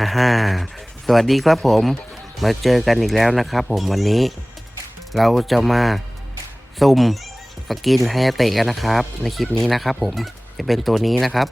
อ่าฮ่าสวัสดีครับผมมาเจอกันอีกแล้วนะครับผมวันนี้ เราจะมาสุ่มสกินไฮเตะกันนะครับ ในคลิปนี้นะครับผมจะเป็นตัวนี้นะครับ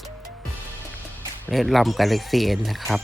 เลดลัมกาแล็กซี่เอ็นนะครับ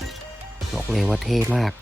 บอกเลยว่าเท่มาก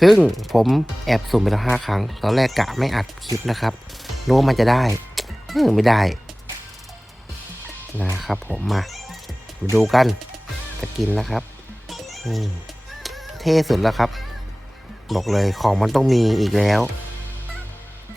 ซึ่งผมแอบสุ่มไปแล้วห้าครั้ง ตอนแรกกะไม่อัดคลิปนะครับรู้ว่ามันจะได้ไม่ได้ นะครับผมมามาดูกันสกินนะครับอืมเท่สุดแล้วครับ บอกเลยของมันต้องมีอีกแล้ว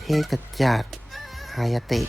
เท่จัดจัดฮายาเตะ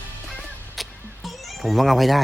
ผมต้องเอาให้ได้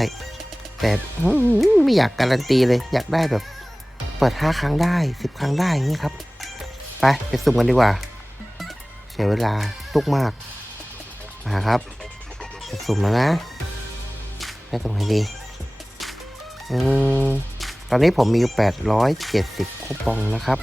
แต่ไม่อยากการันตีเลย อยากได้แบบ เปิดห้าครั้งได้สิบครั้งได้อย่างนี้ครับ ไปไปสุ่มกันดีกว่า เสียเวลาตุกมากมาครับจะสุ่มแล้วนะได้ตรงไหนดี อืมตอนนี้ผมมีอยู่870 คูปองนะครับ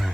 มา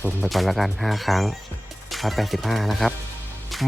สุ่มไปก่อนละกัน 5 ครั้ง185 นะครับ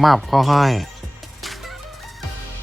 มาบข้อให้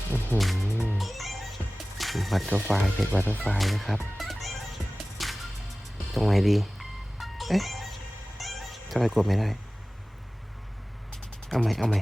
อื้อหือบัตเตอร์ไฟเพจบัตเตอร์ไฟนะครับ ตรงไหนดี เอ๊ะทำไมกดไม่ได้ เอาใหม่ เอาใหม่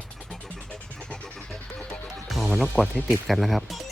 อ๋อ มันต้องกดให้ติดกันนะครับเ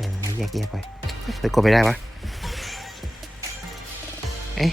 ออแยกแยกไปไปกดไปได้ปะเอ๊ะ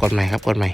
กดใหม่ครับกดใหม่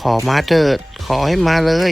ขอมาเถิดขอให้มาเลย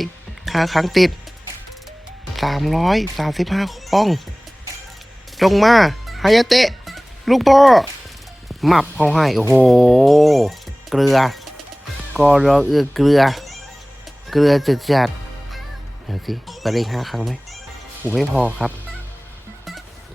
ห้าครั้งติดสามร้อยสามสิบห้าป้อง จงมาฮายาเตะ ลูกพ่อมับเขาให้ โอ้โห เกลือ ก็รอเอือเกลือ เกลือจัดจัดเดี๋ยวสิเปิดได้อีกห้าครั้งไหม อูไม่พอครับ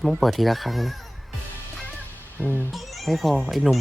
ต้องเปิดทีละครั้งนะอืมไม่พอไอ้หนุ่ม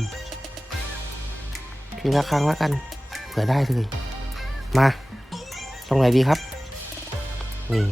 ทีละครั้งแล้วกัน เผื่อได้เลย มา ตรงไหนดีครับ นี่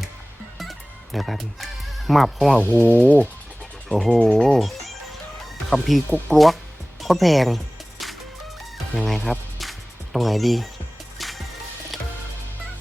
เดี๋ยวกันมับเข้ามาโอ้โห โอ้โหคัมภีกุ๊กกลวกโคตรแพง ยังไงครับ ตรงไหนดี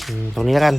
อืมตรงนี้แล้วกัน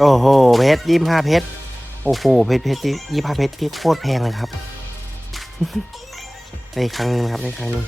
โอ้โห เพชรยี่ห้าเพชร โอ้โห เพชรเพชรยี่ห้าเพชรที่โคตรแพงเลยครับได้อีกครั้งหนึงครับได้อีกครั้งหนึง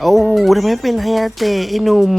โอ้ทำไมเป็นไฮยาเตไอ้หนุ่ม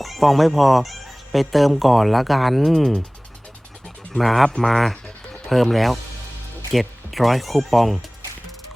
คูปองไม่พอ ไปเติมก่อนละกัน มาครับมา เพิ่มแล้วเจ็ดร้อยคูปอง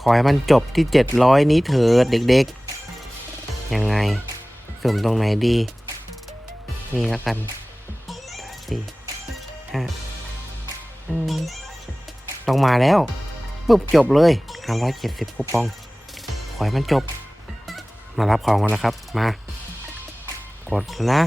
ขอให้มันจบที่เจ็ดร้อยนี้เถิดเด็กๆ ยังไงสุ่มตรงไหนดี นี่ล้วกัน สี่ห้าต้องมาแล้วปุ๊บจบเลยห้าร้อยเจ็ดสิบคูปอง ขอให้มันจบ มารับของกันนะครับ มา กดนะ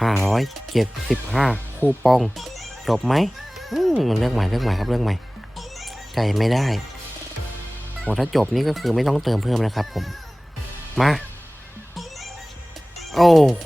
ห้าร้อยเจ็ดสิบห้าคูปอง จบไหมอืมมันเรื่องใหม่เรื่องใหม่ครับเรื่องใหม่ ใจไม่ได้โหถ้าจบนี่ก็คือไม่ต้องเติมเพิ่มนะครับผม มา โอ้โห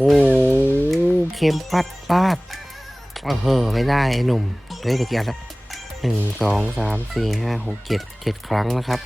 เค็มปัดปาดเออเฮ้อไม่ได้ไอ้หนุ่มเฮ้ยเดี๋ยวกี่อันละหนึ่งสองสามสี่ห้าหกเจ็ดเจ็ดครั้งนะครับ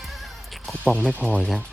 คูปองไม่พออีกแล้ว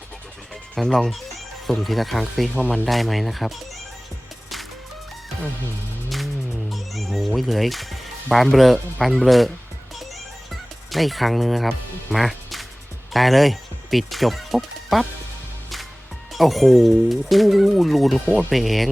งั้นลองสุ่มทีละครั้งซิว่ามันได้ไหมนะครับโอ้โหเหลืออีกบานเบลอบานเบลอได้อีกครั้งหนึ่งนะครับ มาได้เลย ปิดจบปุ๊บปั๊บโอ้โหลูนโคตรแพง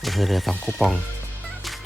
เออเหลือสองคูปอง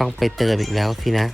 ต้องไปเติมอีกแล้วสินะ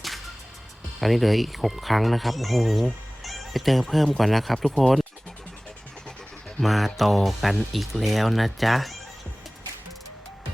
ตอนนี้เหลืออีกหกครั้งนะครับ โอ้โห ไปเติมเพิ่มก่อนนะครับ ทุกคน มาต่อกันอีกแล้วนะจ๊ะ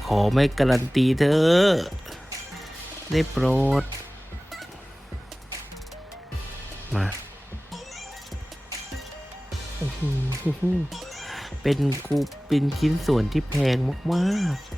ขอไม่การันตีเธอ ได้โปรด มาเป็นกูเป็นชิ้นส่วนที่แพงมาก ๆ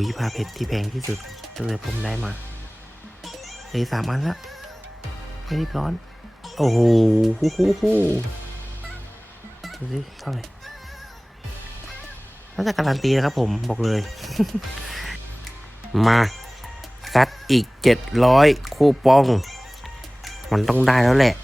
อ้โหผ้าเพชรที่แพงที่สุดตั้งแต่ผมได้มาเลยสามอันละไม่รีบร้อน โอ้โหฮู้ฮู้ฮู้ดูสิเท่าไหร่น่าจะการันตีนะครับผมบอกเลย มาซัดอีกเจ็ดร้อยคูปอง มันต้องได้แล้วแหละ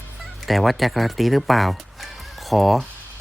แต่ว่าจะการันตีหรือเปล่า ขอ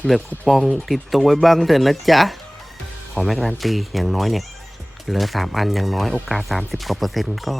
เหลือคูปองติดตัวไว้บ้างเถอะนะจ๊ะ ขอแม่การันตีอย่างน้อยเนี่ย เหลือสามอันอย่างน้อยโอกาส 30 กว่าเปอร์เซ็นต์ก็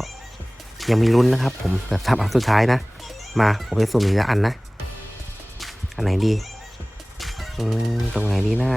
ยังมีลุ้นนะครับ ผมเหลือสามอันสุดท้ายนะ มาผมจะสุ่มอีกละอันนะ อันไหนดี อืมตรงไหนดีนะ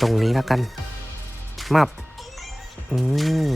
ตรงนี้แล้วกันมับอืม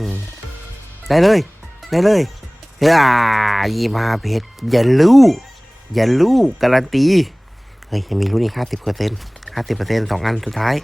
ได้เลย ได้เลยอ่ายี่มาเพชรอย่ารู้อย่ารู้การันตี เฮ้ยยังมีรุ่นอีกห้าสิบเปอร์เซ็นต์ห้าสิบเปอร์เซ็นต์สองอันสุดท้าย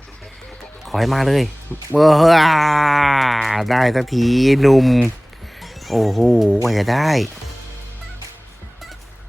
อให้มาเลยเบอร์ได้สักทีหนุ่ม โอ้โหกว่าจะได้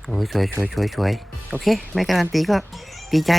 โอ้ยสวยสวยสวยสวยโอเค ไม่การันตีก็ดีใจ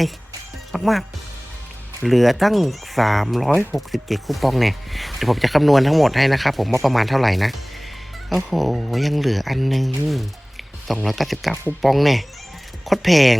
มาก ๆ เหลือตั้ง 367 คูปองเนี่ยเดี๋ยวผมจะคำนวณทั้งหมดให้นะครับผมว่าประมาณเท่าไหร่นะ โอ้โห ยังเหลืออันหนึง299 คูปองเนี่ยโคตรแพง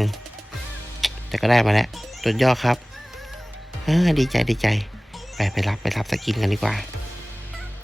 แต่ก็ได้มาแล้วสุดยอดครับ ออดีใจดีใจ ไปไปรับไปรับสกินกันดีกว่า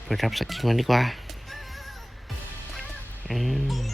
ไปรับสกินกันดีกว่า อืม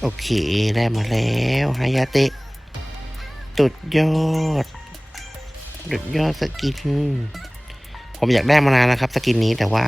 โอเค ได้มาแล้วฮายาเตะสุดยอดสุดยอดสกิน ผมอยากได้มานานนะครับ สกินนี้แต่ว่า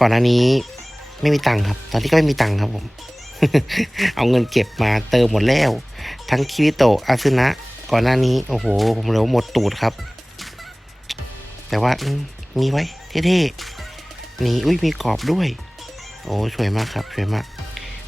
ก่อนหน้านี้ไม่มีตังค์ครับ ตอนนี้ก็ไม่มีตังค์ครับผม เอาเงินเก็บมาเติมหมดแล้ว ทั้งคิริโตะอาซึนะ ก่อนหน้านี้ โอ้โห ผมเหลวหมดตูดครับ แต่ว่ามีไว้เท่ๆนี่อุ้ยมีกรอบด้วย โอ้สวยมากครับสวยมาก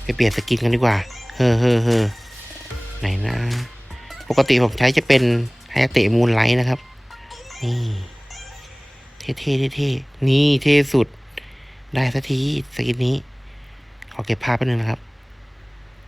ไปเปลี่ยนสกินกันดีกว่า เฮ้อเฮ้อเฮ้อไหนนะ ปกติผมใช้จะเป็นไฮเตะมูนไลท์นะครับ นี่เท่เท่เท่เท่ๆนี่เท่สุด ได้สักทีสกินนี้ ขอเก็บภาพไปหนึ่งนะครับ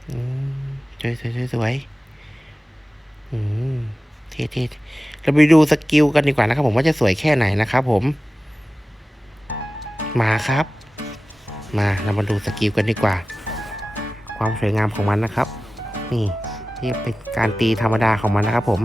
อืมสวยสวยสวยสวย อืมเท่เท่เราไปดูสกิลกันดีกว่านะครับ ผมว่าจะสวยแค่ไหนนะครับผม มาครับ มาเรามาดูสกิลกันดีกว่า ความสวยงามของมันนะครับ นี่นี่เป็นการตีธรรมดาของมันนะครับ ผม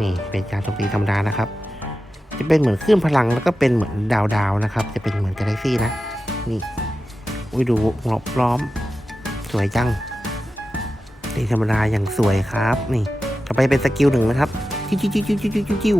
นี่เป็นการโจมตีธรรมดานะครับ จะเป็นเหมือนคลื่นพลังแล้วก็เป็นเหมือนดาวดาวๆนะครับ จะเป็นเหมือนกาแล็กซี่นะ นี่อุ้ยดูงบล้อม สวยจังตีธรรมดาอย่างสวยครับ นี่ ต่อไปเป็นสกิลหนึ่งนะครับ จิ้วจิ้วจิ้วจิ้วจิ้วจิ้ว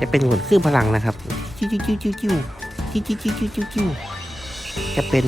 จะเป็นเหมือนคลื่นพลังนะครับ จิ้วจิ้วจิ้วจิ้วจิ้วจิ้วจิ้วจิ้วจิ้วจิ้วจะเป็น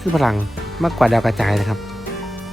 คลื่นพลังมากกว่าดาวกระจายนะครับ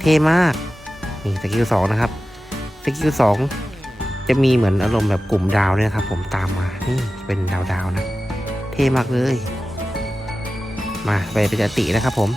เท่มากนี่สกิลสองนะครับ สกิลสองจะมีเหมือนอารมณ์แบบกลุ่มดาวเนี่ยนะครับ ผมตามมา นี่เป็นดาวดาวนะ เท่มากเลย มาไปเป็นจตินะครับผม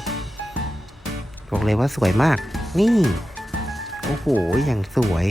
บอกเลยว่าสวยมาก นี่ โอ้โห อย่างสวย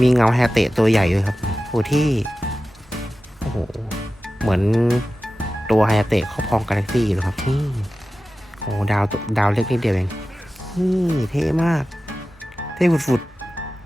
มีเงาแฮเตะตัวใหญ่ด้วยครับโอ้ที่ โอ้โห เหมือนตัวไฮเตะครอบครองกาแล็กซี่เลยครับนี่โอ้ดาวตัวดาวเล็กนิดเดียวเองนี่เท่มาก เท่ฝุด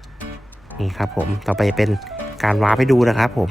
ๆนี่ครับ ผมต่อไปเป็นการวาร์ปให้ดูนะครับ ผม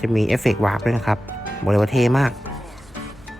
จะมีเอฟเฟกต์วาร์ปด้วยนะครับบอกเลยว่าเท่มาก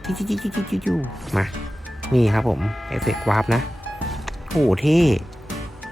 จิ้วจิ้วจิ้วจิ้วจิ้วจิ้วมา นี่ครับผมเอฟเฟกต์วาร์ปนะโอ้โหเท่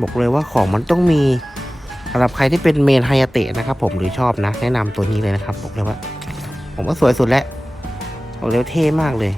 บอกเลยว่าของมันต้องมีสำหรับใครที่เป็นเมนไฮยาเตะนะครับผมหรือชอบนะ แนะนำตัวนี้เลยนะครับบอกเลยว่า ผมว่าสวยสุดแล้วบอกเลยว่าเท่มากเลย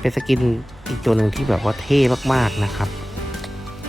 เป็นสกินอีกตัวหนึ่งที่แบบว่าเท่มากๆนะครับ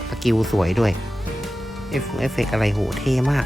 สกิลสวยด้วยเอฟเอฟเฟกอะไรโหเท่มาก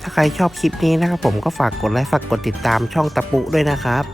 ถ้าใครชอบคลิปนี้นะครับผมก็ฝากกดไลค์ฝากกดติดตามช่องตะปุด้วยนะครับ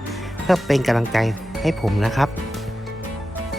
เพื่อเป็นกำลังใจให้ผมนะครับ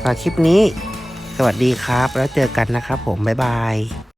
ฝากคลิปนี้ สวัสดีครับ แล้วเจอกันนะครับผม บ๊ายบาย